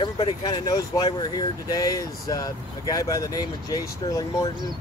everybody kind of knows why we're here today is uh, a guy by the name of J. Sterling Morton.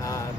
Um,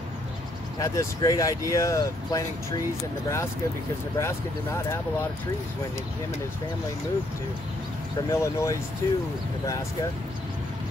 had this great idea of planting trees in Nebraska because Nebraska did not have a lot of trees when him and his family moved to from Illinois to Nebraska.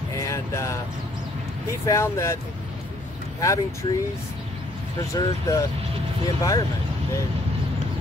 And uh, he found that having trees preserved the, the environment. They,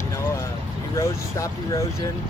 you know, uh, erosion, stopped erosion,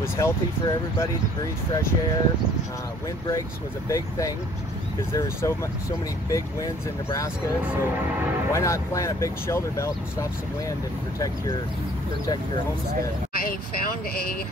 was healthy for everybody to breathe fresh air. Uh, windbreaks was a big thing because there was so much, so many big winds in Nebraska. So why not plant a big shelter belt and stop some wind and protect your protect your homestead? I found a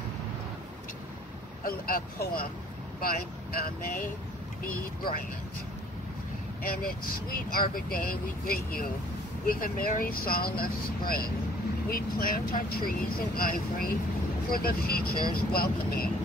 a, a poem by uh, May B. Bryant, and it's Sweet Arbor Day. We greet you with a merry song of spring. We plant our trees in ivory for the future's welcoming.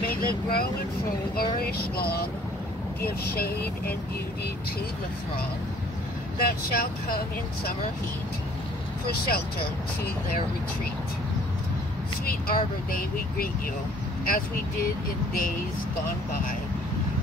May they grow and flourish long, give shade and beauty to the throng that shall come in summer heat for shelter to their retreat. Sweet Arbor Day, we greet you as we did in days gone by.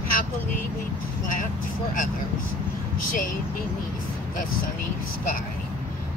Happily we plant for others shade beneath the sunny sky.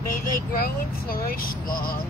May they grow and flourish long,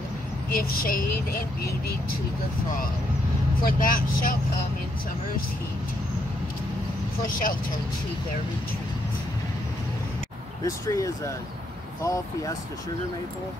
give shade and beauty to the throng, for that shall come in summer's heat, for shelter to their retreat. This tree is a fall fiesta sugar maple.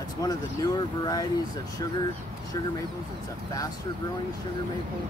It's one of the newer varieties of sugar sugar maples. It's a faster growing sugar maple.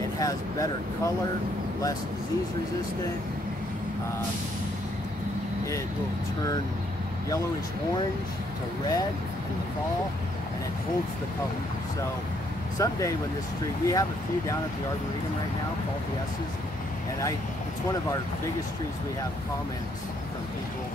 It has better color, less disease resistant. Uh, it will turn yellowish orange to red in the fall, and it holds the color. So someday when this tree, we have a few down at the Arboretum right now, fall fiestas, and I, it's one of our biggest trees we have comments from people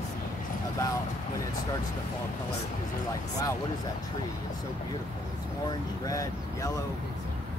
about when it starts to fall color, because they're like, wow, what is that tree? It's so beautiful. It's orange, red, yellow,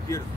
beautiful.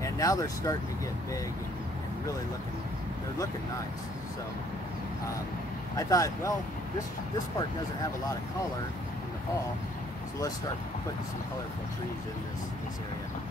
And now they're starting to get big and really looking, they're looking nice. So um, I thought, well, this this park doesn't have a lot of color in the fall, so let's start putting some colorful trees in this, this area.